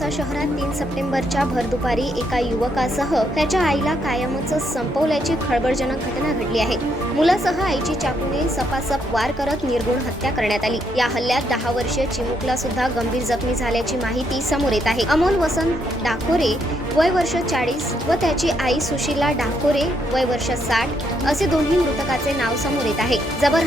तिवसा शहरात तीन सप्टेंबरच्या भरदुपारी एका युवकासह त्याच्या आईला कायमच संपवल्याची खळबळजनक घटना घडली आहे. मुलासह आईची चाकूने सपासप वार करत निर्गुण हत्या करण्यात आली. या हल्ल्यात दहा वर्षीय चिमुकला सुद्धा गंभीर जखमी झाल्याची माहिती समोर येत आहे. अमोल वसंत डाकोरे वय वर्ष चाळीस व त्याची आई सुशीला डाकोरे वय वर्ष साठ असे दोन्ही मृतकाचे नाव समोर येत आहे. जबर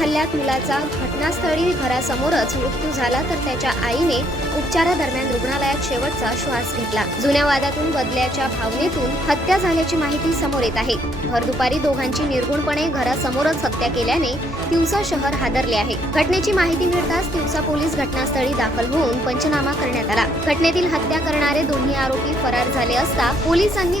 हल्ल्यात मुलाचा घटनास्थळी घरासमोरच मृत्यू झाला तर त्याच्या आईने उपचारादरम्यान रुग्णालयात मरणाचा श्वास घेतला. जुन्या वादातून बदल्याच्या भावनेतून हत्या झाल्याची माहिती समोर येत आहे. भर दुपारी दोघांची निर्गुणपणे घरासमोरच हत्या केल्याने तिवसा शहर हादरले आहे. घटनेची माहिती मिळताच तिवसा पोलीस घटनास्थळी दाखल होऊन पंचनामा करण्यात आला. घटनेतील हत्या करणारे दोन्ही आरोपी फरार झाले असता पोलिसांनी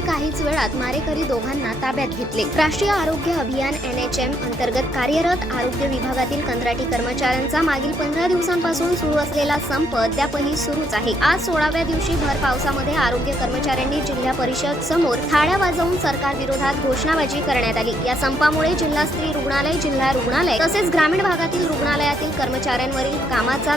काहीच वेळात मारेकरी दोघांना ताब्यात घेतले. राष्ट्रीय आरोग्य अभियान एन एच एम अंतर्गत कार्यरत आरोग्य विभागातील कंत्राटी कर्मचाऱ्यांचा मागील पंधरा दिवसांपासून सुरू असलेला संप अद्यापही सुरूच आहे. आज सोळाव्या दिवशी भर पावसामध्ये आरोग्य कर्मचाऱ्यांनी जिल्हा परिषद समोर थाळ्या वाजवून सरकार विरोधात घोषणाबाजी करण्यात आली. या संपामुळे जिल्हा स्त्री रुग्णालय जिल्हा रुग्णालय तसेच ग्रामीण भागातील रुग्णालयातील कर्मचाऱ्यांवरील कामाचा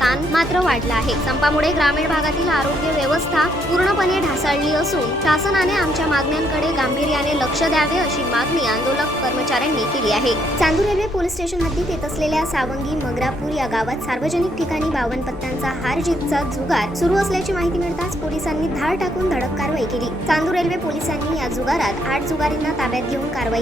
ताण मात्र वाढला आहे. संपामुळे ग्रामीण भागातील आरोग्य व्यवस्था पूर्णपणे ढासळली असून शासनाने आमच्या मागण्यांकडे गांभीर्याने लक्ष द्यावे अशी मागणी आंदोलक कर्मचाऱ्यांनी केली आहे. चांदूर रेल्वे पोलीस स्टेशन हद्दीत येत असलेल्या सावंगी मगरापूर या गावात सार्वजनिक ठिकाणी बावन पत्त्यांचा हार जीतचा जुगार सुरू असल्याची माहिती मिळताच पोलिसांनी धाड टाकून धडक कारवाई केली. चांदूर रेल्वे पोलिसांनी या जुगारात आठ जुगारींना ताब्यात घेऊन कारवाई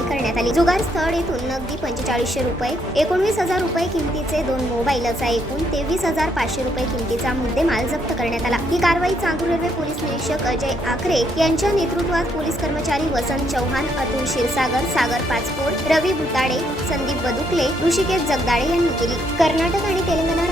करण्यात आली. जुगार स्थळ येथून नगदी पंचेचाळीसशे रुपये एकोणवीस हजार रुपये किमतीचे दोन मोबाईल असा एकूण तेवीस हजार पाचशे रुपये किमतीचा मुद्देमाल जप्त करण्यात आला. ही कारवाई चांदूर रेल्वे पोलीस निरीक्षक अजय आकरे यांच्या नेतृत्वात पोलीस कर्मचारी वसंत चव्हाण अतुल क्षीरसागर सागर पाचपोर रवी भुताडे संदीप बदुकले ऋषिकेश जगदाळे यांनी केली. कर्नाटक आणि तेलंगणा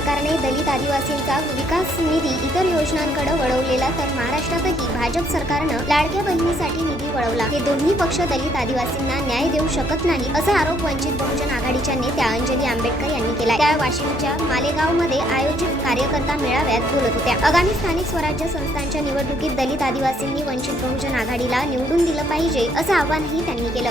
सरकारने दलित आदिवासींचा विकास निधी इतर योजनांकडे वळवलेला तर महाराष्ट्रातही भाजप सरकारनं लाडक्या बहिणीसाठी निधी वळवला. हे दोन्ही पक्ष दलित आदिवासींना न्याय देऊ शकत नाही असा आरोप वंचित बहुजन आघाडीच्या नेत्या अंजली आंबेडकर यांनी केला त्या वाशिमच्या मालेगावमध्ये आयोजित कार्यकर्ता मेळाव्यात बोलत होत्या. आगामी स्थानिक स्वराज्य संस्थांच्या निवडणुकीत दलित आदिवासींनी वंचित बहुजन आघाडीला निवडून दिलं पाहिजे असं आवाहनही त्यांनी केलं.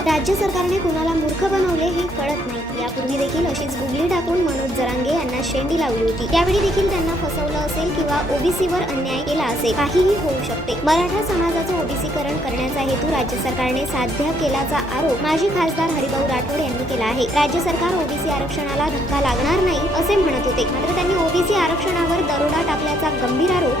राज्य सरकारने कुणाला मूर्ख बनवले हे कळत नाही. यापूर्वी देखील अशीच गुगली टाकून मनोज जरांगे यांना शेंडी लावली होती. त्यावेळी देखील त्यांना फसवलं असेल किंवा ओबीसीवर अन्याय केला असेल काहीही होऊ शकते. मराठा समाजाचं ओबीसीकरण करण्याचा हेतू राज्य सरकारने साध्य केल्याचा आरोप माजी खासदार हरिभाऊ राठोड यांनी केला आहे. राज्य सरकार ओबीसी आरक्षणाला धक्का लागणार नाही असे म्हणत होते. मात्र त्यांनी ओबीसी आरक्षणावर दरोडा टाकल्याचा गंभीर आरोप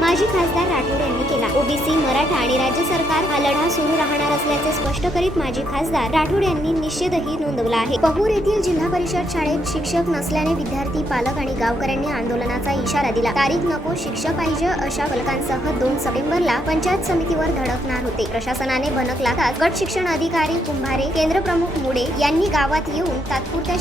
माजी खासदार राठोड यांनी केला. ओबीसी मराठा आणि राज्य सरकार हा लढा सुरू राहणार असल्याचे स्पष्ट करीत माजी खासदार राठोड यांनी निषेधही नोंदवला आहे. पहूर येथील जिल्हा परिषद शाळेत शिक्षक नसल्याने विद्यार्थी पालक आणि गावकऱ्यांनी आंदोलनाचा इशारा दिला. तारीख नको शिक्षक पाहिजे अशा फलकांसह दोन सप्टेंबरला पंचायत समितीवर धडकणार होते. प्रशासनाने भनक लागताच गट शिक्षण अधिकारी कुंभारे केंद्र प्रमुख मुडे यांनी गावात येऊन तात्पुरत्या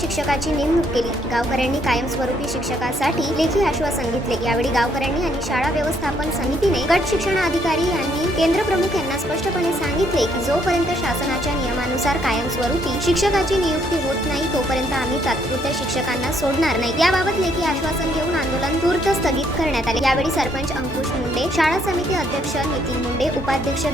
शिक्षकाची नेमणूक केली. गावकऱ्यांनी कायमस्वरूपी शिक्षकासाठी लेखी आश्वासन घेतले. यावेळी गावकऱ्यांनी आणि शाळा व्यवस्थापन समितीने गट शिक्षण अधिकारी यांनी केंद्र प्रमुख यांना स्पष्टपणे सांगितले की जोपर्यंत शासनाच्या नियमानुसार कायमस्वरूपी शिक्षकाची नियुक्ती होत नाही तोपर्यंत आम्ही तात्पुरत्या शिक्षकांना सोडणार नाही. याबाबत लेखी आश्वासन घेऊन आंदोलन तूर्त स्थगित करण्यात आले. यावेळी सरपंच अंकुश मुंडे शाळा समिती अध्यक्ष नितीन मुंडे उपाध्यक्ष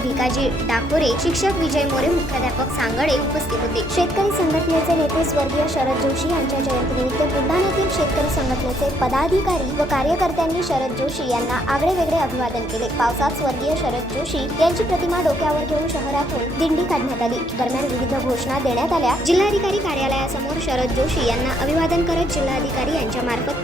भिकाजी डाकोरे शिक्षक विजय मोरे मुख्याध्यापक सांगडे उपस्थित होते. शेतकरी संघटनेचे नेते स्वर्गीय शरद जोशी यांच्या जयंतीनिमित्त बुलढाण्यातील शेतकरी संघटनेचे पदाधिकारी व कार्यकर्त्यांनी शरद जोशी यांना आगळे वेगळे अभिवादन केले. पावसात स्वर्गीय शरद जोशी यांची प्रतिमा डोक्यावर घेऊन शहरातून दिंडी काढण्यात आली. दरम्यान विविध घोषणा देण्यात आल्या. जिल्हाधिकारी कार्यालयासमोर शरद जोशी यांना अभिवादन करत जिल्हाधिकारी यांच्या मार्फत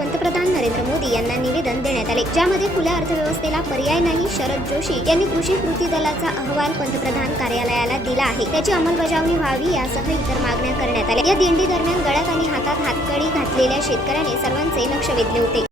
पंतप्रधान नरेंद्र मोदी यांना निवेदन देण्यात आले. ज्यामध्ये खुल्या अर्थव्यवस्थेला पर्याय नाही शरद जोशी यांनी कृषी कृती दलाचा अहवाल पंतप्रधान कार्यालयाला दिला आहे. त्याची अंमलबजावणी व्हावी यासह इतर मागण्या करण्यात आल्या. या दिंडी दरम्यान गळ्यात आणि हातात हातकडी घातलेल्या शेतकऱ्याने सर्वांचे लक्ष वेधले होते.